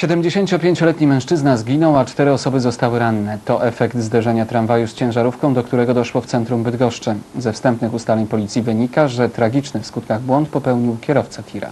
75-letni mężczyzna zginął, a cztery osoby zostały ranne. To efekt zderzenia tramwaju z ciężarówką, do którego doszło w centrum Bydgoszczy. Ze wstępnych ustaleń policji wynika, że tragiczny w skutkach błąd popełnił kierowca tira.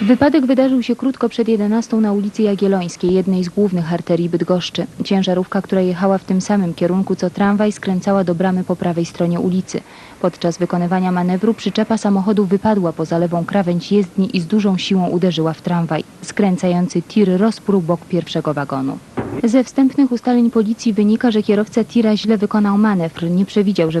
Wypadek wydarzył się krótko przed 11 na ulicy Jagiellońskiej, jednej z głównych arterii Bydgoszczy. Ciężarówka, która jechała w tym samym kierunku co tramwaj, skręcała do bramy po prawej stronie ulicy. Podczas wykonywania manewru przyczepa samochodu wypadła poza lewą krawędź jezdni i z dużą siłą uderzyła w tramwaj. Skręcający tir rozprół bok pierwszego wagonu. Ze wstępnych ustaleń policji wynika, że kierowca tira źle wykonał manewr. Nie przewidział, że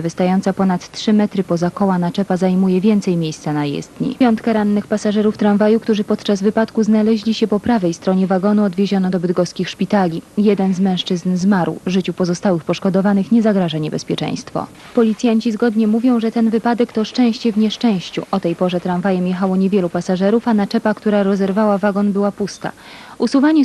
wystająca ponad 3 metry poza koła naczepa zajmuje więcej miejsca na jezdni. Piątkę rannych pasażerów tramwaju, którzy podczas wypadku znaleźli się po prawej stronie wagonu, odwieziono do bydgoskich szpitali. Jeden z mężczyzn zmarł. Życiu pozostałych poszkodowanych nie zagraża niebezpieczeństwo. Policjanci zgodnie mówią, że ten wypadek to szczęście w nieszczęściu. O tej porze tramwajem jechało niewielu pasażerów, a naczepa, która rozerwała wagon, była pusta. Usuwanie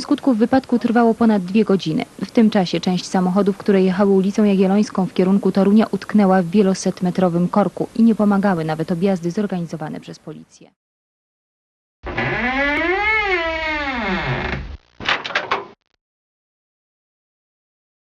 skutków wypadku trwało ponad dwie godziny. W tym czasie część samochodów, które jechały ulicą Jagiellońską w kierunku Torunia utknęła w wielosetmetrowym korku i nie pomagały nawet objazdy zorganizowane przez policję. Música